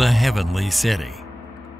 the heavenly city.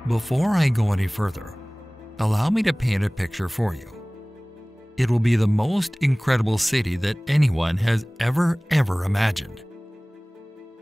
Before I go any further, allow me to paint a picture for you. It will be the most incredible city that anyone has ever, ever imagined.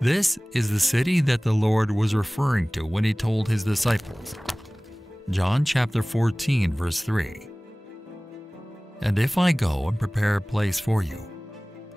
This is the city that the Lord was referring to when he told his disciples. John chapter 14, verse 3. And if I go and prepare a place for you,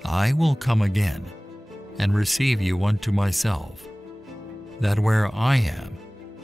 I will come again and receive you unto myself, that where I am,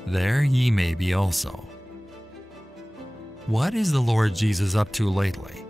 there ye may be also. What is the Lord Jesus up to lately?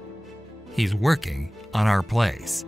He's working on our place.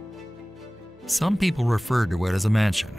Some people refer to it as a mansion.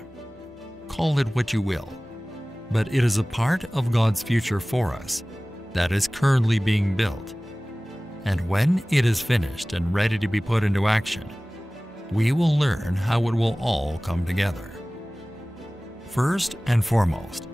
Call it what you will, but it is a part of God's future for us that is currently being built. And when it is finished and ready to be put into action, we will learn how it will all come together. First and foremost,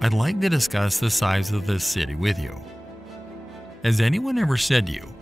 I'd like to discuss the size of this city with you. Has anyone ever said to you,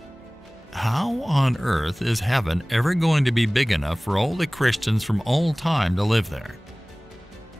How on earth is heaven ever going to be big enough for all the Christians from all time to live there?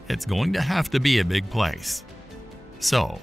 It's going to have to be a big place. So,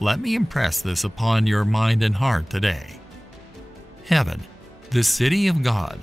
let me impress this upon your mind and heart today. Heaven, the city of God,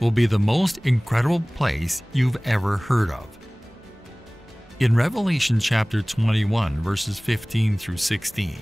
will be the most incredible place you've ever heard of. In Revelation chapter 21, verses 15 through 16,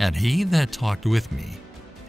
And he that talked with me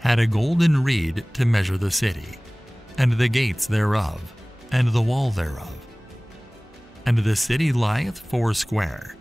had a golden reed to measure the city, and the gates thereof, and the wall thereof. And the city lieth foursquare,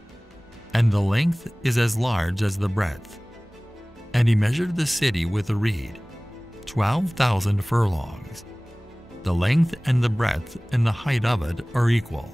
and the length is as large as the breadth. And he measured the city with a reed, twelve thousand furlongs. The length and the breadth and the height of it are equal.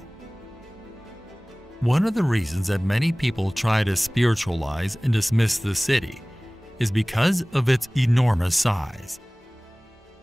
One of the reasons that many people try to spiritualize and dismiss the city is because of its enormous size.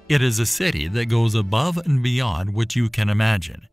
It is a city that goes above and beyond what you can imagine.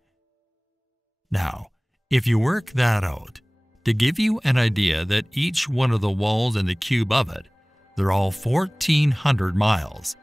Now, if you work that out, to give you an idea that each one of the walls and the cube of it, they're all 1,400 miles,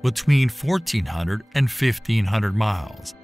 between 1,400 and 1,500 miles,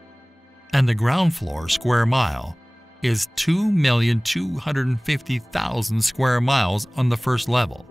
and the ground floor square mile is 2,250,000 square miles on the first level.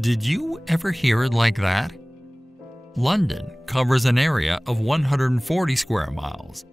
Did you ever hear it like that? London covers an area of 140 square miles.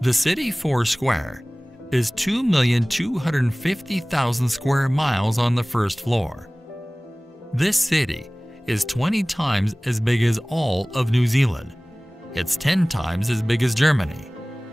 The city four square is 2,250,000 square miles on the first floor. This city is 20 times as big as all of New Zealand. It's 10 times as big as Germany.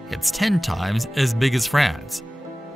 It's 10 times as big as France.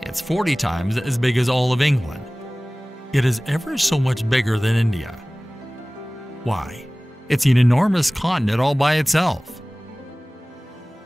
It's 40 times as big as all of England. It is ever so much bigger than India. Why? It's an enormous continent all by itself.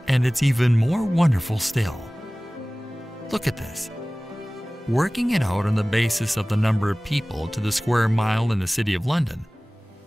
And it's even more wonderful still. Look at this. Working it out on the basis of the number of people to the square mile in the City of London,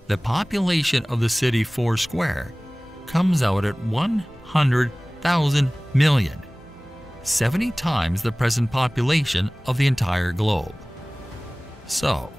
the population of the city four square comes out at 100,000 million, 70 times the present population of the entire globe. So,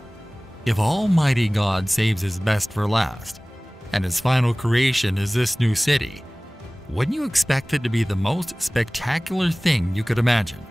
if Almighty God saves his best for last, and his final creation is this new city, wouldn't you expect it to be the most spectacular thing you could imagine?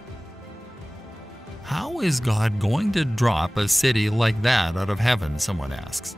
How is God going to drop a city like that out of heaven, someone asks?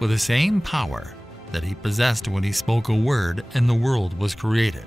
With the same power that he possessed when he spoke a word and the world was created.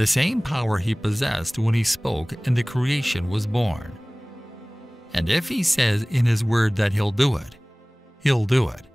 The same power he possessed when he spoke and the creation was born. And if he says in his word that he'll do it, he'll do it.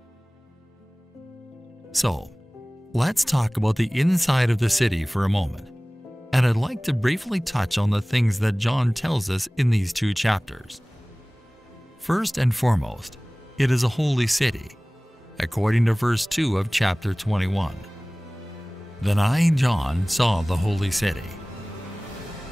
So, let's talk about the inside of the city for a moment and I'd like to briefly touch on the things that John tells us in these two chapters. First and foremost, it is a holy city, according to verse 2 of chapter 21. Then I, John, saw the holy city.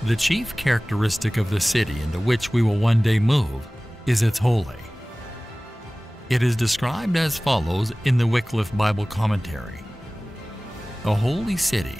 The chief characteristic of the city into which we will one day move is its holy. It is described as follows in the Wycliffe Bible Commentary A holy city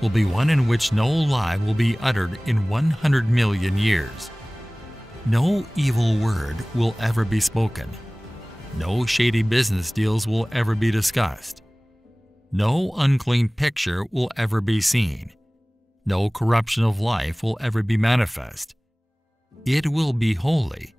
will be one in which no lie will be uttered in 100 million years. No evil word will ever be spoken. No shady business deals will ever be discussed. No unclean picture will ever be seen. No corruption of life will ever be manifest. it will be holy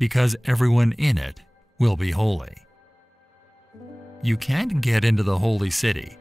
because everyone in it will be holy. You can't get into the holy city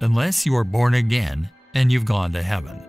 unless you are born again and you've gone to heaven.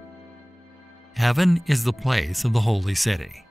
Heaven is the place of the holy city.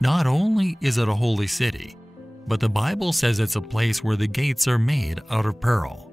Not only is it a holy city, but the Bible says it's a place where the gates are made out of pearl.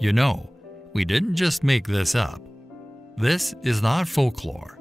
You know, we didn't just make this up. This is not folklore.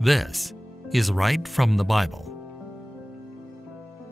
This is right from the Bible.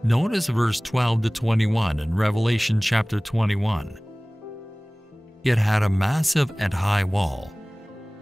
Notice verse 12 to 21 in Revelation chapter 21. It had a massive and high wall,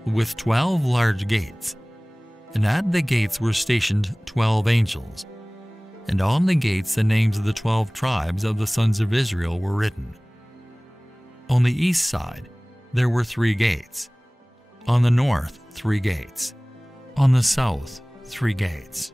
with 12 large gates, and at the gates were stationed 12 angels, and on the gates the names of the 12 tribes of the sons of Israel were written. On the east side there were three gates, on the north three gates, on the south three gates,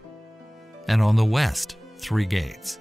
and on the west three gates.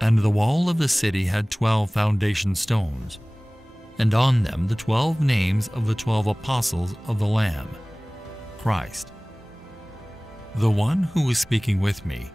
And the wall of the city had twelve foundation stones, and on them the twelve names of the twelve apostles of the Lamb, Christ. The one who was speaking with me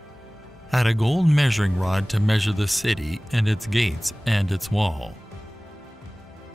had a gold measuring rod to measure the city and its gates and its wall.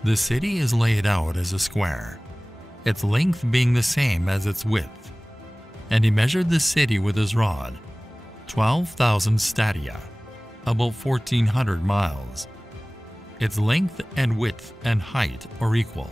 The city is laid out as a square, its length being the same as its width. And he measured the city with his rod, 12,000 stadia, about 1,400 miles. Its length and width and height are equal.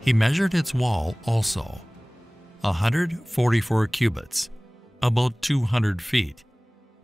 He measured its wall also, 144 cubits, about 200 feet,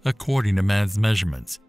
according to man's measurements,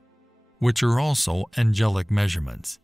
which are also angelic measurements.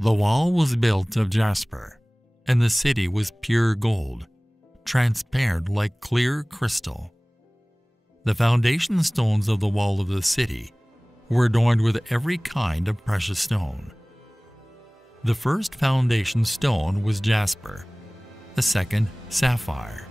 The wall was built of jasper, and the city was pure gold, transparent like clear crystal. The foundation stones of the wall of the city were adorned with every kind of precious stone. The first foundation stone was jasper, the second, sapphire,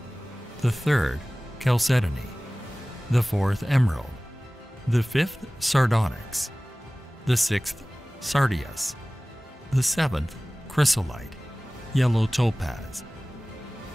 the third, chalcedony, the fourth, emerald, the fifth, sardonyx, the sixth, sardius, the seventh, chrysolite, yellow topaz,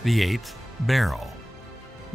the eighth, beryl,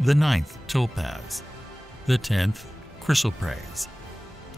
the ninth, topaz, the tenth, chrysoprase,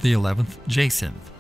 the eleventh, jacinth,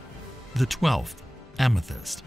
the twelfth, amethyst.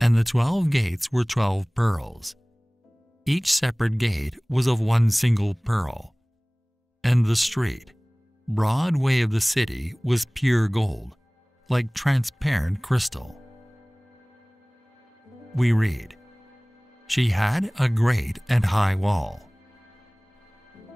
And the twelve gates were twelve pearls. Each separate gate was of one single pearl. And the street, broad way of the city, was pure gold, like transparent crystal. We read, She had a great and high wall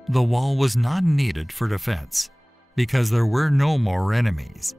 the wall was not needed for defense because there were no more enemies.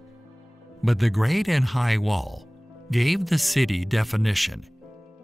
But the great and high wall gave the city definition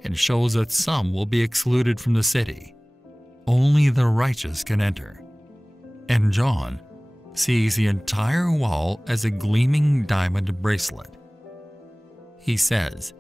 and shows that some will be excluded from the city. Only the righteous can enter. And John sees the entire wall as a gleaming diamond bracelet. He says,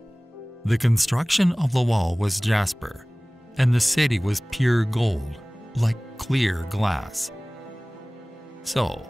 The construction of the wall was jasper, and the city was pure gold like clear glass. So,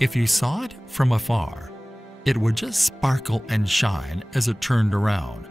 if you saw it from afar, it would just sparkle and shine as it turned around,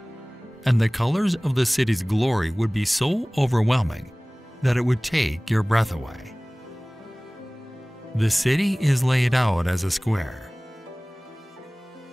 and the colors of the city's glory would be so overwhelming that it would take your breath away. The city is laid out as a square.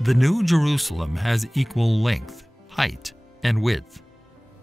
The New Jerusalem has equal length, height, and width,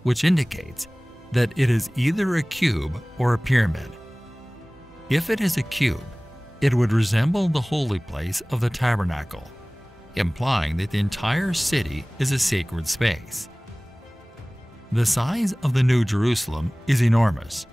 which indicates that it is either a cube or a pyramid. If it is a cube, it would resemble the holy place of the tabernacle, implying that the entire city is a sacred space. The size of the New Jerusalem is enormous.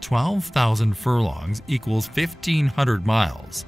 12,000 furlongs equals 1,500 miles,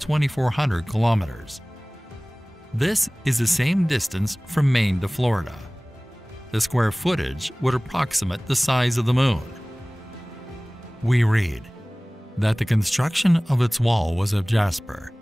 2,400 kilometers. This is the same distance from Maine to Florida the square footage would approximate the size of the moon. We read that the construction of its wall was of jasper.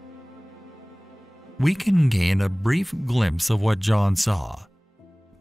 We can gain a brief glimpse of what John saw,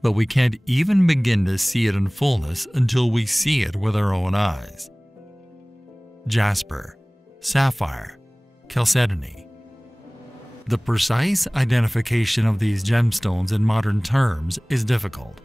but we can't even begin to see it in fullness until we see it with our own eyes. Jasper, sapphire, chalcedony. The precise identification of these gemstones in modern terms is difficult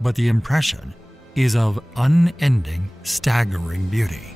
but the impression is of unending, staggering beauty.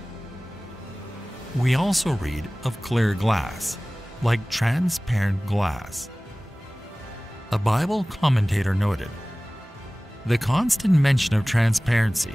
We also read of clear glass, like transparent glass. A Bible commentator noted The constant mention of transparency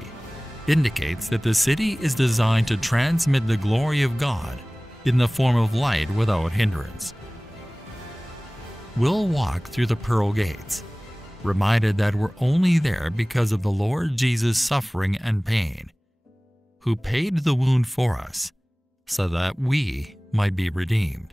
indicates that the city is designed to transmit the glory of God in the form of light without hindrance. We'll walk through the pearl gates, reminded that we're only there because of the Lord Jesus' suffering and pain, who paid the wound for us so that we might be redeemed.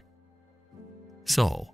So,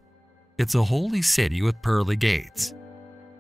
it's a holy city with pearly gates.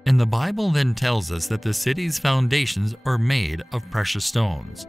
And the Bible then tells us that the city's foundations are made of precious stones.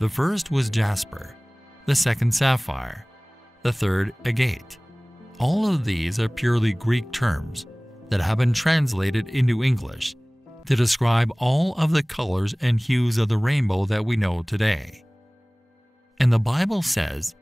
The first was jasper, the second sapphire, the third agate. All of these are purely Greek terms that have been translated into English to describe all of the colors and hues of the rainbow that we know today. And the Bible says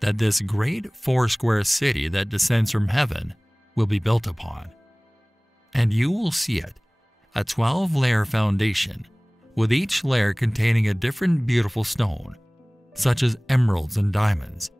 that this great four square city that descends from heaven will be built upon. And you will see it, a 12 layer foundation, with each layer containing a different beautiful stone such as emeralds and diamonds,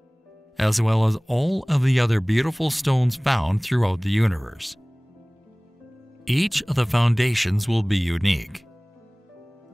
as well as all of the other beautiful stones found throughout the universe. Each of the foundations will be unique.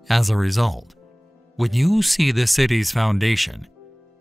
As a result, when you see the city's foundation,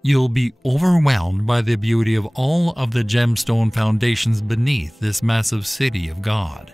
you'll be overwhelmed by the beauty of all of the gemstone foundations beneath this massive city of God.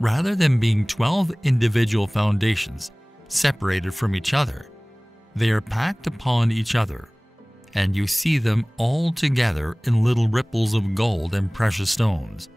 Rather than being 12 individual foundations separated from each other, they are packed upon each other, and you see them all together in little ripples of gold and precious stones.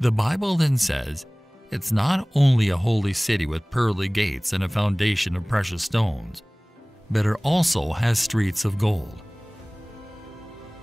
The Bible then says it's not only a holy city with pearly gates and a foundation of precious stones, but it also has streets of gold.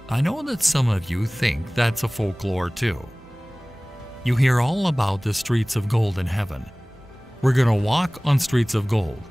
I know that some of you think that's a folklore too. You hear all about the streets of gold in heaven. We're going to walk on streets of gold.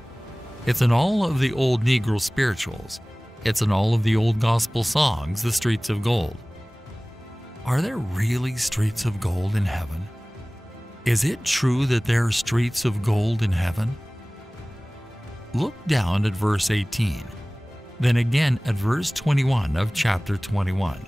It's in all of the old Negro spirituals. It's in all of the old gospel songs, the streets of gold. Are there really streets of gold in heaven? Is it true that there are streets of gold in heaven? Look down at verse 18, then again at verse 21 of chapter 21.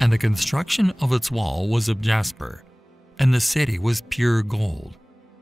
And the construction of its wall was of jasper, and the city was pure gold,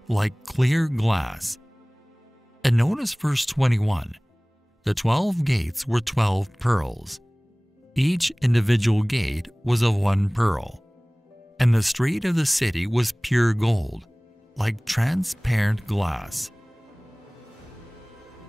like clear glass and notice verse 21. The twelve gates were twelve pearls. Each individual gate was of one pearl. And the street of the city was pure gold, like transparent glass.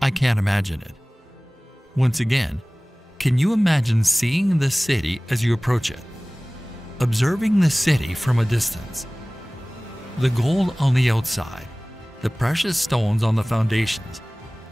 I can't imagine it. Once again, can you imagine seeing the city as you approach it? Observing the city from a distance. The gold on the outside, the precious stones on the foundations,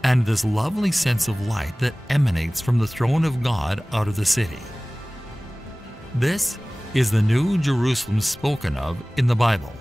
and this lovely sense of light that emanates from the throne of God out of the city. This is the New Jerusalem spoken of in the Bible.